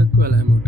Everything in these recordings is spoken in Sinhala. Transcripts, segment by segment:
දවසක් වල හැමෝට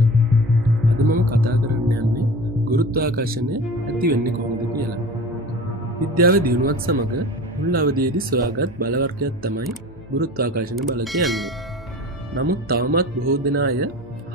අද මම කතා කරන්න යන්නේ ගුරුත්වාකර්ශණය ඇති වෙන්නේ කොහොමද කියලා. විද්‍යාව දියුණුවත් සමඟ මුල් අවදයේදී සොයාගත් බලවර්කයක් තමයි ගුරුත්වාකර්ශණ බල කියන්නේ. නමුත් තවමත් බොහෝ දෙනාය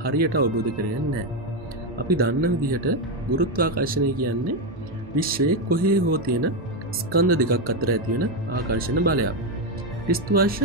හරියට අවබෝධ කරයෙන් නෑ අපි දන්න විදිහට ගුරුත්වාකර්ශණය කියන්නේ විශ්වයේ කොහේ හෝ තියෙන ස්කන්ද දෙකක් අතර ඇතිවෙන ආකර්ශණ බලයක්. ක්‍රිස්තුවර්ෂ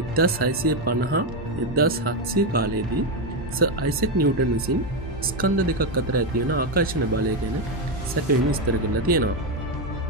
එද්දා සයිසය පණහා එද්දා සත්සය කාලයේදී ස අයිසෙක් නිවටන් විසින් ස්කන්ද දෙකක් අතර ඇතිවෙන ආකර්ශණ බලය ගැන සැපෙන් විස්තර කරලා තියෙනවා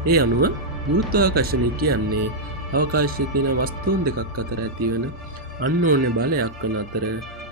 ඒ අනුව ගුරුත්වාකර්ශණය කියන්නේ අවකාශය තියෙන වස්තුූන් දෙකක් අතර ඇතිවන අන්න ඕන බලයක් වන අතර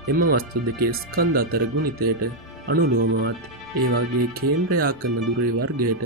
එම වස්තු දෙකේ ස්කන්ද අතර ගුණිතයට අනුලෝමවත් ඒ වගේ කේන්ද්‍රයා කරන දුරේ වර්ගයට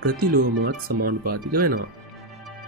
ප්‍රතිලෝමවත් සමානුපාතික වෙනවා.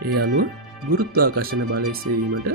ඒ අනුව ගුරුත්වාකර්ශණ බලයසවීමට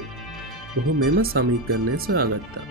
ඔහු මෙම සමීකරණය සොයාගත්තා.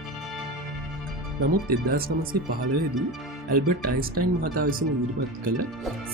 නමුත් එදා සමසේ පහළවෙදී ඇල්බට් අයින්ස්ටයින් මහතා විසින් ඉදිරිපත් කළ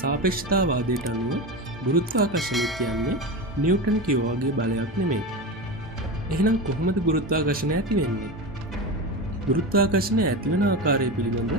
සාපේක්ෂතාවාදයට අනුව ගුරුත්වාකර්ශණය කියන්නේ නිවටන් කිව්වාගේ බලයක් නෙමේ. එහෙනම් කොහොමද ගුරුත්වාකර්ශණ ඇති වෙන්නේ. ගුරුත්වාකර්ශණය ඇතිවන ආකාරය පිළිබඳ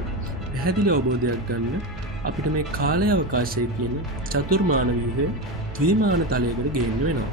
පැහැදිලි අවබෝධයක් ගන්න අපිට මේ කාලය අවකාශය කියන චතුර්මාන වීහය ත්‍රීමාන තලයකට ගේන්න වෙනවා.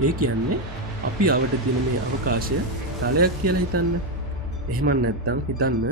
ඒ කියන්නේ අපි අවට තින මේ අවකාශය තලයක් කියලා හිතන්න එහෙමන් නැත්තම් හිතන්න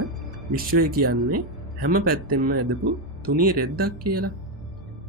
විශ්වය කියන්නේ හැම පැත්තෙන්ම ඇදපු තුනී රෙද්දක් කියලා.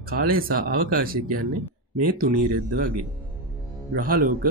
කාලේසා අවකාශය කියන්නේ මේ තුනී රෙද්ද වගේ. ග්‍රහලෝක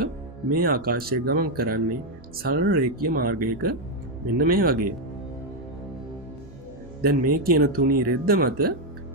මේ ආකාශය ගමන් කරන්නේ සරරේකිය මාර්ගයක මෙන්න මේ වගේ. දැන් මේ කියන තුනී රෙද්ද මත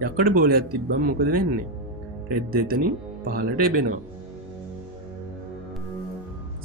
යකඩ බෝලයක් තිබ්බම් මොකද වෙන්නේ? රෙද්ද එතනින් පහලට එබෙනවා.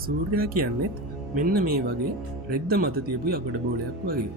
සූර්යා කියන්නෙත් මෙන්න මේ වගේ රෙද්ද මත තියපු යකඩ බෝලයක් වගේ.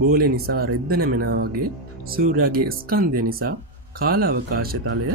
බෝලෙ නිසා රෙද්ද නැමෙනා වගේ සූරයාගේ ස්කන්දය නිසා කාල අවකාශ තලය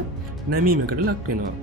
නැමීමකට ලක්වෙනවා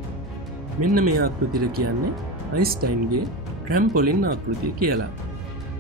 මෙන්න මේ ආකෘතිර කියන්නේ අයිස්ටයින්ගේ ප්‍රැම්පොලින් ආකෘතිය කියලා.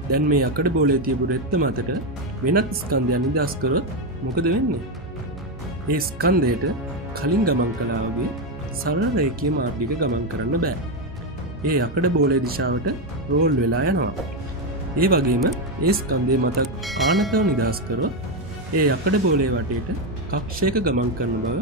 දැන් මේ අකට බෝලේ තියපු රෙත්ත මතට වෙනත් ස්කන්ධයන් නිදස්කරොත් මොකද වෙන්නේ? ඒ ස්කන්දයට කලින් ගමන් කලාවගේ සරරයකිය මාර්ගික ගමන් කරන්න බෑ. ඒ අකඩ බෝලේ දිශාවට රෝල් වෙලා යනවා. ඒ වගේම ඒ ස්කන්දේ මතක් ආනතව නිදස් කරොත් ඒ අකඩ බෝලේ වටේට කක්ෂයක ගමන් කරන බව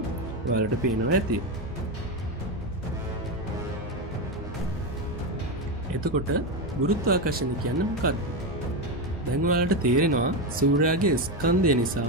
වලට පේනවා ඇති. එතකොට ගුරුත්වාකර්ශණ කියන්න මොකක්ද? දැන්වාලට තේරෙනවා සූරයාගේ ස්කන්දය නිසා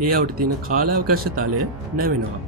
ඒ අවට තියෙන කාලාවකර්ශ තලය නැවෙනවා.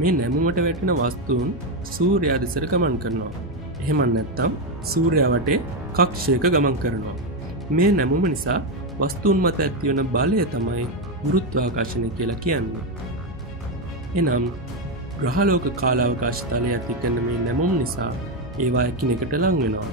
මේ නැමුමට වැටෙන වස්තුූන් සූරයා දෙසර ගමන් කරනවා. එහෙමන් නැත්තම් සූරයාවටේ කක්ෂයක ගමන් කරනවා. මේ නැමුම නිසා වස්තුූන් මත ඇතිවන බලය තමයි ගුරුත්වාකාශනය කියලා කියන්න. එනම් ග්‍රහලෝක කාලාවකාශ තලය ඇති කරන මේ නැමුම් නිසා ඒවා එකිනෙකට ලං වෙනවා.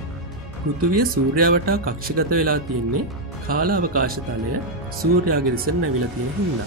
පෘතුවිය සූර්යාවටා කක්ෂගත වෙලා තියෙන්නේ කාලාවකාශ තලය සූර්යාගේ දෙසර නැවිල තියෙන හින්න.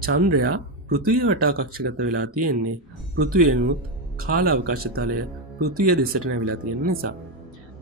චන්ද්‍රයා පෘතුවිය වටා කක්ෂගත වෙලා තියෙන්නේ පෘතුවයනුත් කාලාවකාශ තලය පෘතිය දෙසට නැවිලා තියෙන නිසා.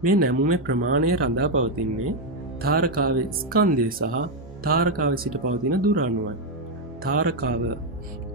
මේ නැමුමේ ප්‍රමාණය රඳා පවතින්නේ තාරකාවේ ස්කන්දය සහ තාරකාව සිට පවතින දුරන්නුවයි. තාරකාව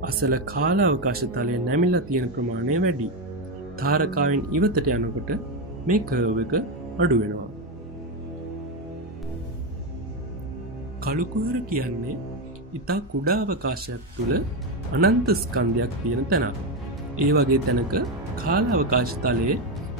අසල කාලාවකාශ තලය නැමිල්ල තියෙන ප්‍රමාණය වැඩි. තාරකාවෙන් ඉවතට යනකොට මේ කර්ව එක අඩු වෙනවා. කළුකුහර කියන්නේ ඉතා කුඩාවකාශයක් තුළ අනන්ත ස්කන්ධයක් තියෙන තැනක්. ඒ වගේ තැනක කාල අවකාශ තලයේ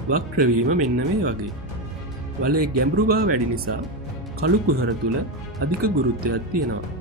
වක්‍රවීම මෙන්න මේ වගේ. වලේ ගැඹරුවා වැඩි නිසා කළුකුහර තුළ අධික ගුරුත්තයක් තියෙනවා.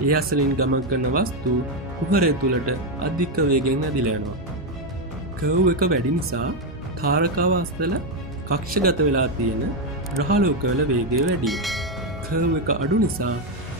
ඒ අසලින් ගමන් කරන වස්තු කුහරය තුළට අධික වේගෙන් ඇදිලයනවා. කව් එක වැඩි නිසා තාරකාවස්තල කක්ෂගත වෙලා තියෙන ග්‍රහලෝකවල වේගය වැඩි. කර්ව එක අඩු නිසා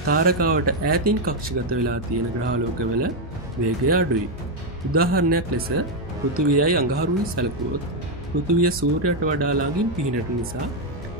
තාරකාවට ඈතින් කක්ෂගත වෙලා තියෙන ග්‍රහලෝකවල වේගය අඩුයි. උදාහරණයක් ලෙස පෘතුවියයි අඟහරුයි සැලකුවොත් පෘතුවිය සූරයට වඩාලාගින් පිහිනට නිසා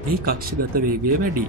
එහි කක්ෂගත වේගය වැඩි.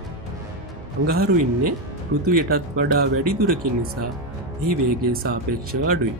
අඟහරු ඉන්නේ පෘතුවයටත් වඩා වැඩිදුරකින් නිසා එහි වේගේ සාපේක්ෂව අඩුයි.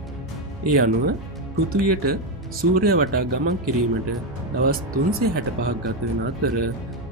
ඒ අනුව පෘතුවයට සූරය වටා ගමන් කිරීමට දවස් තුන්සේ හැට පහක් ගත වෙන අතර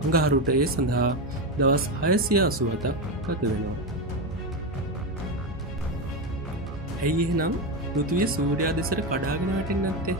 අඟහරුට ඒ සඳහා දවස් හයසිය අසුවතක් ගත වෙනවා. ඇයි එහෙනම් පෘතුවිය සූරයා දෙසට කඩාගෙන වැටෙන් නැත්තේ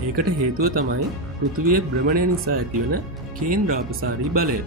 ඒකට හේතුව තමයි පෘතුවිය බ්‍රමණය නිසා ඇතිවන කේන්ද්‍රාපසාරී බලය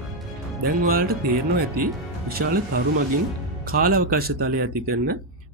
දැන්වාලට තේරණු ඇති විශාල තරුමගින් කාලවකාශ තලය ඇති කරන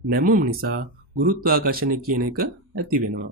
නැමුම් නිසා ගුරුත්වාකර්ශණය කියන එක ඇති වෙනවා.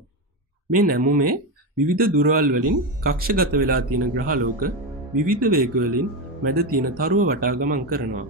මේ නැමුමේ විවිධ දුරවල් වලින් කක්ෂගත වෙලා තියෙන ග්‍රහලෝක විවිධ වේගවලින් මැද තියෙන තරුව වටා ගමන් කරනවා.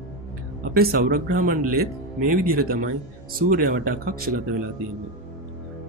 අපේ සෞරග්‍රහ මණ්ඩලේත් මේ විදිහර තමයි සූරය වටා කක්ෂගත වෙලා තියෙන්නේ.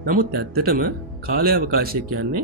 නමුත් ඇත්තටම කාලයවකාශය කියන්නේ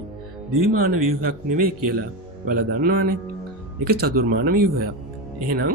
දීමාන වියහක් නෙවේ කියලා වල දන්නවානේ එක චතුර්මාන වියහයක්. එහෙනම්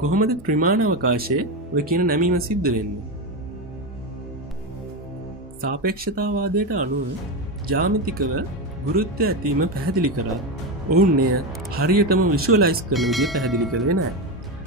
කොහොමද ත්‍රිමාණ අවකාශය ඔය කියන නැමීම සිද්ධ වෙන්නේ. සාපේක්ෂතාවාදයට අනුව ජාමිතිකව ගුරුත්ව ඇතීම පැහැදිලි කරා ඔවුන් එය හරියටම විශ්වලයිස් කරන විදිය පැහැදිලි කරේ නෑ.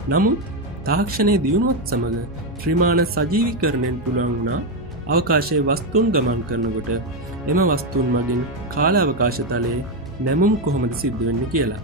නමුත් තාක්ෂණය දියුණුවත් සමඟ ත්‍රිමාණ සජීවිකරණයෙන් පුළුවන් වුණා අවකාශය වස්තුන් ගමන් කරනකොට එම වස්තුන් මගින් කාල අවකාශ තලයේ නැමුම් කොහොමද සිද්ධ වෙන්න කියලා.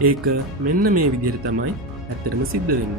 ඒක මෙන්න මේ විදිර තමයි ඇත්තරම සිද්ධ වෙන්න.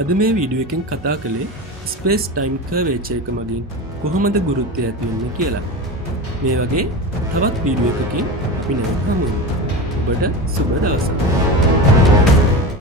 අද මේ වීඩුව එකෙන් කතා කළේ ස්පේස් ටයිම් කවේචයක මගින් කොහොමද ගුරුත්තය ඇතිවෙන්න කියලා. මේ වගේ තවත් වීඩුව එකකින් පින හමුව. ඔබට සුබ දවසක්.